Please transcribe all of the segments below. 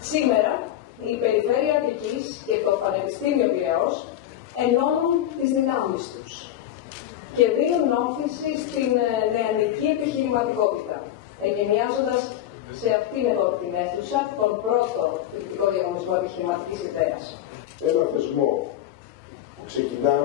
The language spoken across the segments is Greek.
Σήμερα, η Περιφέρεια Αττικής και το Πανεπιστήμιο Πειραιός ενώνουν τις δυνάμεις τους και δίνουν όθηση στην ε, νεανική επιχειρηματικότητα, εγκαινιάζοντας σε αυτήν εδώ την αίθουσα τον πρώτο τυπικό διαγωνισμό επιχειρηματικής ιδέας. Ένα θεσμό που ξεκινά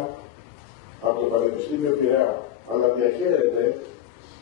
από το Πανεπιστήμιο Πειραιά αλλά διαχέεται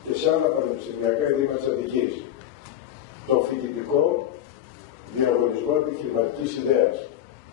και σε άλλα πανεπιστημιακά ιδρύματα της Αττικής. Το φοιτητικό διαγωνισμό επιχειρηματικής ιδέας.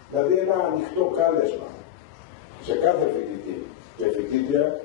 Δηλαδή ένα ανοιχτό κάλεσμα σε κάθε φοιτητή και φοιτήτρια,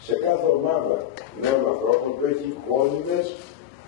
σε κάθε ομάδα νέων ανθρώπων που έχει γόνιμες,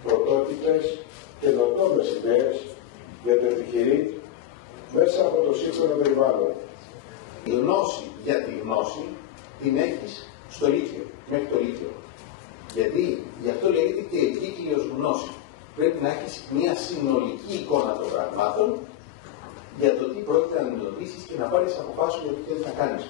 πρωτότυπες, καινοτόμες ιδέες για το επιχειρή μέσα από το σύγχρονο περιβάλλον. Η γνώση για τη γνώση την έχεις στο Λύκειο, μέχρι το Λύκειο. Γιατί γι' αυτό λέγεται και κύκλιος γνώση. Πρέπει να έχεις μια συνολική εικόνα των πραγμάτων για το τι πρόκειται να αντιμετωπίσεις και να πάρεις αποφάσεις για το τι θέλεις να κάνεις.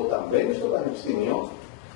Όταν μπαίνεις στο πανεπιστήμιο,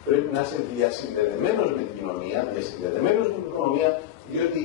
πρέπει να είσαι διασυνδεδεμένος με την κοινωνία, διασυνδεδεμένος με την οικονομία, διότι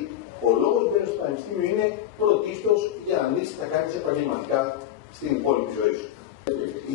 ο λόγος που μπαίνεις στο πανεπιστήμιο είναι πρωτίστως για να δει τι θα κάνεις επαγγελματικά στην υπόλοιπη ζωή σου.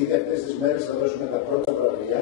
Ήδη αυτές τις μέρες θα δώσουμε τα πρώτα βραβεία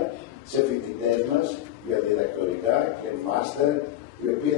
σε φοιτητές μας για διδακτορικά και μάστερ, οι οποίοι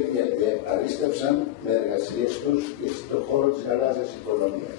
αρίστευσαν με εργασίες τους στον χώρο της γαλάζιας οικονομίας.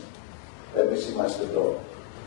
Εμείς είμαστε το,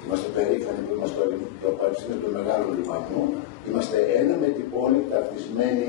είμαστε περήφανοι που είμαστε το, το Πανεπιστήμιο του Μεγάλου Λιμανιού. Είμαστε ένα με την πόλη ταυτισμένοι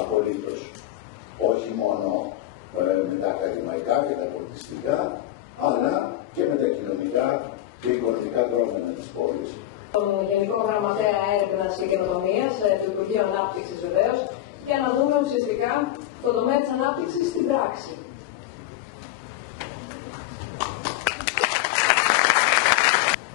απολύτως. Όχι μόνο ε, με τα ακαδημαϊκά και τα πολιτιστικά, αλλά και με τα κοινωνικά και οικονομικά δρόμενα της πόλης. Τον Γενικό Γραμματέα Έρευνας και Καινοτομίας ε, του Υπουργείου Ανάπτυξης βεβαίως, για να δούμε ουσιαστικά το τομέα της ανάπτυξης στην πράξη.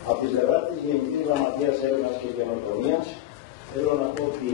Από την πλευρά της Γενικής Γραμματείας Έρευνας και Καινοτομίας, θέλω να πω ότι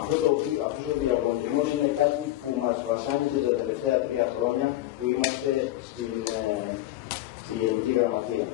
αυτό το, αυτός ο διαγωνισμός είναι κάτι που μας βασάνιζε τα τελευταία τρία χρόνια που είμαστε στην, ε, στη Γενική Γραμματεία.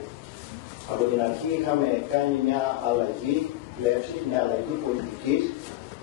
Από την αρχή είχαμε κάνει μια αλλαγή πλεύση, μια αλλαγή πολιτικής,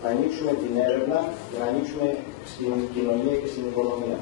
να ανοίξουμε την έρευνα και να ανοίξουμε στην κοινωνία και στην οικονομία.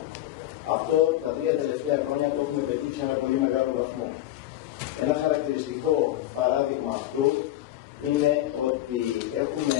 Αυτό τα τρία τελευταία χρόνια το έχουμε πετύχει σε ένα πολύ μεγάλο βαθμό. Ένα χαρακτηριστικό παράδειγμα αυτού είναι ότι έχουμε,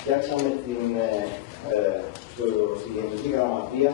φτιάξαμε την, ε, ε, στο, στη Γενική Γραμματεία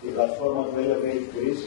την πλατφόρμα του Elevate Greece.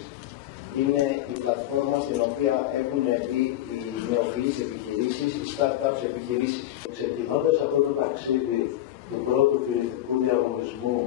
Είναι η πλατφόρμα στην οποία έχουν μπει οι νεοφυείς επιχειρήσεις, οι startups επιχειρήσεις. Ξεκινώντας αυτό το ταξίδι του πρώτου φοιτητικού διαγωνισμού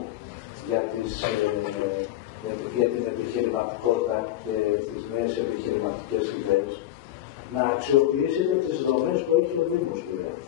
για, τις, ε, για την επιχειρηματικότητα και τις νέες επιχειρηματικές ιδέες, να αξιοποιήσετε τις δομές που έχει ο Δήμος πλέον.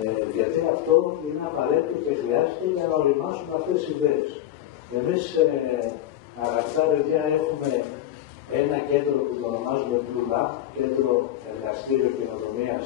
Ε, γιατί αυτό είναι απαραίτητο και χρειάζεται για να οριμάσουν αυτές τις ιδέες. Εμείς, ε, αγαπητά παιδιά, έχουμε ένα κέντρο που το ονομάζουμε Blue κέντρο εργαστήριο κοινοτομία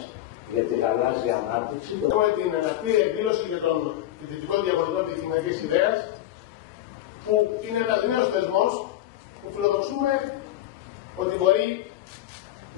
για τη γαλάζια ανάπτυξη. Έχουμε την ανακτήρια εκδήλωση για τον φοιτητικό διαγωνισμό επιχειρηματική ιδέας, που είναι ένας νέος θεσμός που φιλοδοξούμε ότι μπορεί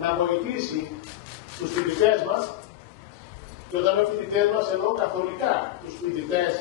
να βοηθήσει τους φοιτητές μας και όταν λέω φοιτητές μας εννοώ καθολικά τους φοιτητές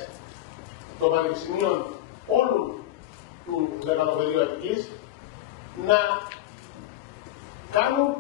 των πανεπιστημίων όλου του Δεκανοπεδίου Αττικής να κάνουν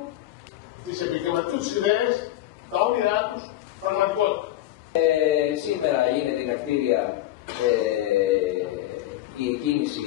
τις επιχειρηματικές τους ιδέες, τα όνειρά τους πραγματικότητα. Ε, σήμερα γίνεται η κτίρια ε, η εκκίνηση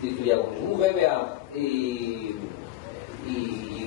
του διαγωνισμού. Βέβαια, η, η,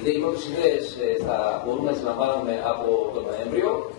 οι πρώτες ιδέες ε, θα μπορούμε να τις λαμβάνουμε από τον Νοέμβριο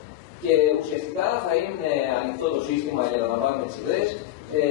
και ουσιαστικά θα είναι ανοιχτό το σύστημα για να λαμβάνουμε τις ιδέες ε,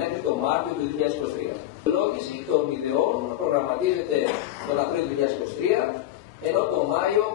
μέχρι τον Μάρτιο του 2023. Η λόγηση των ιδεών προγραμματίζεται τον Απρίλιο του 2023, ενώ τον Μάιο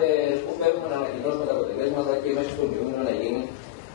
ε, σκοπεύουμε να ανακοινώσουμε τα αποτελέσματα και μέσα στον Ιούνιο να γίνει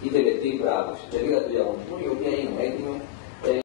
η τελετή βράδυ. Σε λίγα του διαγωνισμού, η οποία είναι έτοιμη